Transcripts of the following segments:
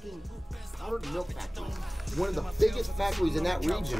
fucking powdered milk factory. One of the biggest factories in that region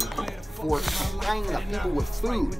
for supplying the people with food.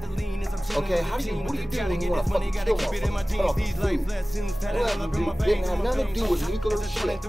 Okay, how do you, what do you do when you want to fucking kill motherfuckers? Cut off food. All that do, didn't have nothing to do with nuclear shit.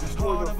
Destroy their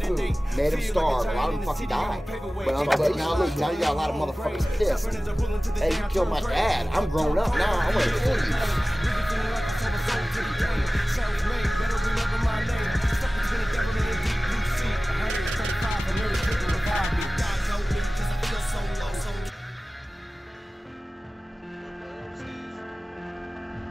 food. Made them starve. A lot of them fucking died. But I'm now look, now you got a lot of motherfuckers pissed. Hey, you killed my dad. I'm grown up now. I'm gonna kill you.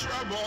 Trouble,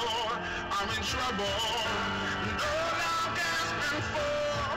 I'm in trouble. And all I'm gasping for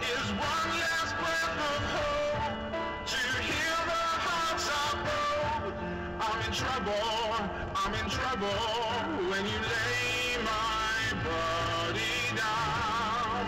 is one last breath of hope to heal the hearts I broke. I'm in trouble, I'm in trouble when you lay my body down.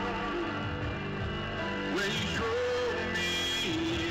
When you throw me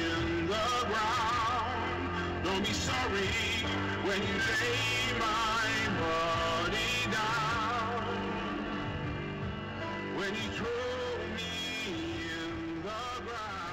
in the ground, don't be sorry when you lay my body down. When you throw me in the ground.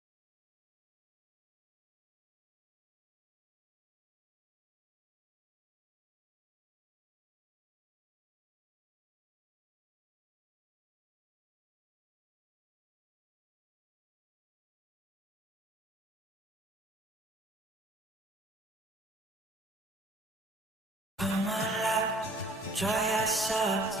Try yourself.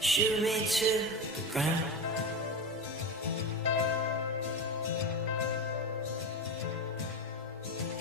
Shoot me to the ground.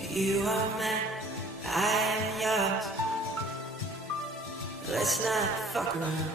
You are mine, I am yours. Let's not fuck around.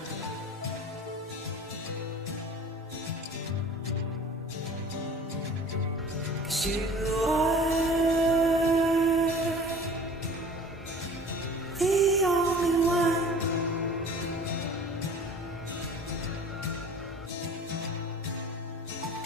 Cause you are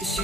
All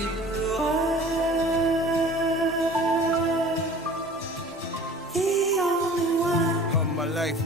my life,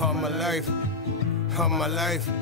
all my life, all my life.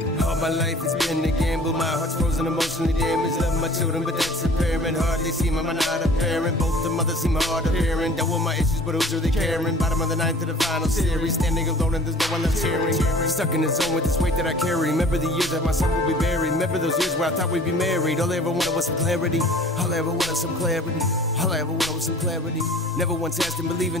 My life it's been a gamble. My heart's frozen, emotionally damaged. Love my children, but that's apparent. Hardly seem I'm not a parent. Both the mothers seem hard of hearing. Dealt with my issues, but who's really caring? Bottom of the ninth to the final series. Standing alone and there's no one left cheering. Stuck in the zone with this weight that I carry. Remember the years that my son will be buried. Remember those years where I thought we'd be married. All I ever wanted was some clarity. All I ever wanted was some clarity. All I ever wanted was some clarity. Never once asked and believe in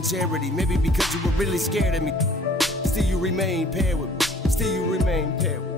charity. Maybe because you were really scared of me. Still you remain paired with me. Still you remain paired with me.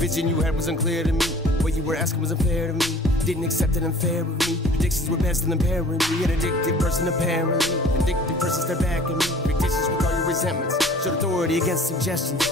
Vision you had was unclear to me. What you were asking was unfair to me. Didn't accept it unfair with me. Addictions were best in impairing me. An addicted person apparently. Addicted person step back at me. Fictitious with all your resentments. Showed authority against suggestions.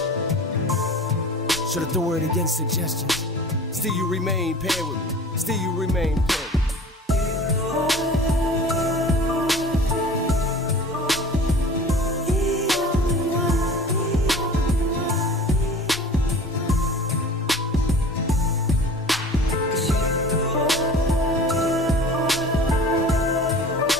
Showed authority against suggestions. Still you remain paired with me. Still you remain paired.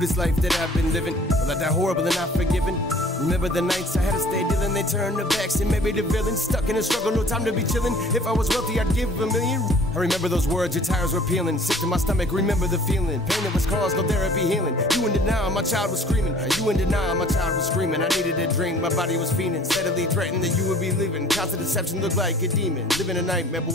Through this life that I've been living, well, I die horrible and not forgiven. Remember the nights I had to stay dealing, they turned their backs and maybe the villain. Stuck in a struggle, no time to be chilling. If I was wealthy, I'd give a million. I remember those words, your tires were peeling. Sick to my stomach, remember the feeling. Pain that was caused, no therapy healing. You in denial, my child was screaming. You in denial, my child was screaming. I needed a drink, my body was fiending. Steadily threatened that you would be leaving. Constant deception looked like a demon. Living a nightmare, but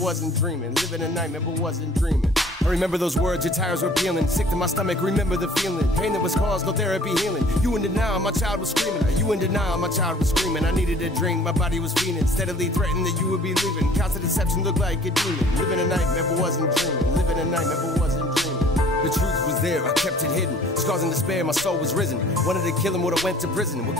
wasn't dreaming. Living a nightmare, but wasn't dreaming. I remember those words, your tires were peeling. Sick to my stomach, remember the feeling. Pain that was caused, no therapy healing. You in denial, my child was screaming. You in denial, my child was screaming. I needed a drink, my body was fiending. Steadily threatened that you would be leaving. Constant deception looked like a demon. Living a nightmare, but wasn't dreaming. Living a nightmare, but wasn't dreaming. The truth was there, I kept it hidden. Scars and despair, my soul was risen. Wanted to kill him, would've went to prison. What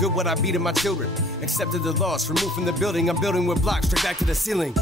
good would I be to my children? Accepted the loss, removed from the building. I'm building with blocks straight back to the ceiling.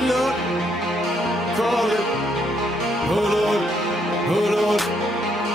Lord, call it. Oh Lord, oh Lord,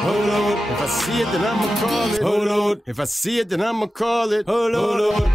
oh Lord. If I see it, then I'ma call it. Oh Lord, if I see it, then I'ma call it. Oh Lord, oh Lord.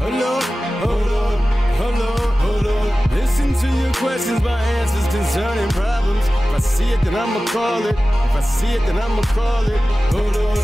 Oh oh oh oh. Listen to your questions, my answers concerning problems. If I see it, then I'ma call it. If I see it, then I'ma call it. Oh Lord,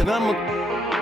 then I'ma.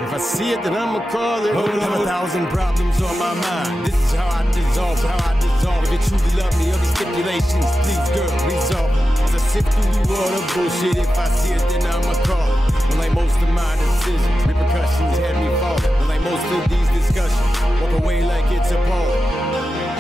If I see it, then I'ma call it. Lord, have a thousand problems on my mind. This is how I dissolve, how I dissolve. If you truly love me, all these stipulations, please, girl, resolve. As I sift through the bullshit, if I see it, then I'ma call it. Well, like most of my decisions, repercussions had me falling. Well, like most of these discussions, walk away like it's appalling.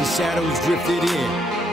The shadows drifted in,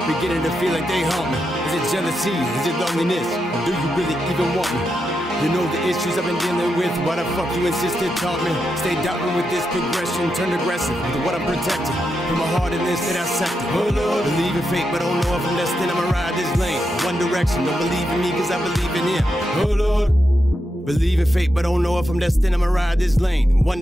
beginning to feel like they haunt me. Is it jealousy? Is it loneliness? Or do you really even want me? You know the issues I've been dealing with. Why the fuck you insisted taught me? Stay doubting with this progression, turned aggressive with what I'm protecting. From my heart in this that I sector. Oh Lord, believe in fate, but don't know if I'm destined. I'ma ride this lane. One direction, don't believe in me cause I believe in him. Oh Lord. Believe in fate, but don't know if I'm destined. I'ma ride this lane. One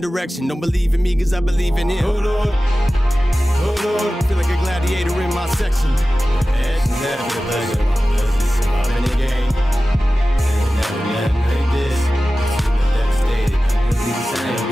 direction, don't believe in me cause I believe in him. Oh Lord. Oh Lord, feel like a gladiator in my section. After pleasure, I'm in the game.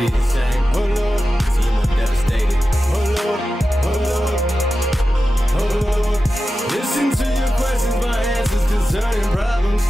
Be the same. Oh Lord, seem devastated. Oh Lord, oh Lord, oh Lord. Listen to your questions, my answers concerning problems.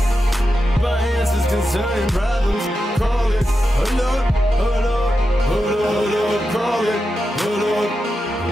My answers concerning problems. Call it, oh Lord, oh Lord, oh Lord, oh Lord, call it, oh Lord.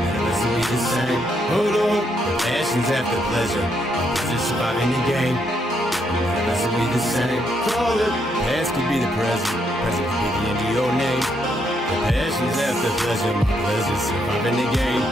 Never to be the same. Oh Lord, the passions after pleasure. Pleasure surviving the game. To be the same. Past could be the present. Present could be the end of your name. The passions after pleasure. My pleasure surviving the game.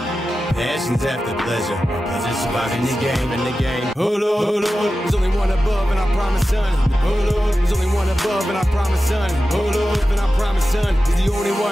Passions after pleasure. My pleasure surviving the game and the game. Oh Lord, oh Lord. There's only one above and I promise son. Oh Lord. There's only one above and I promise son. Oh,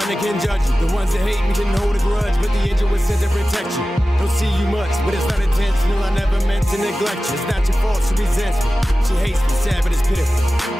that can judge you. The ones that hate me can hold a grudge, but the angel was sent to protect you. Don't see you much, but it's not intentional. I never meant to neglect you. It's not your fault, she resents me. She hates me, sad, but it's pitiful.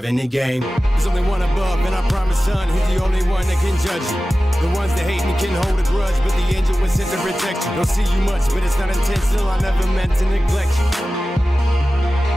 Pleasure surviving the game. There's only one above, and I promise, son, he's the only one that can judge you. The ones that hate me can hold a grudge, but the angel was sent to protect you. Don't see you much, but it's not intentional. I never meant to neglect you.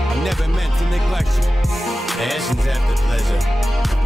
I never meant to neglect you. Passions after pleasure.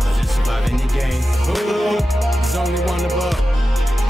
Pleasure surviving the game. There's only one above.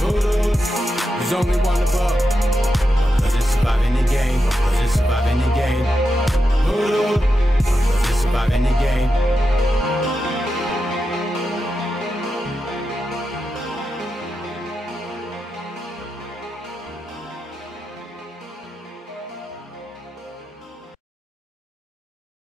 There's only one above.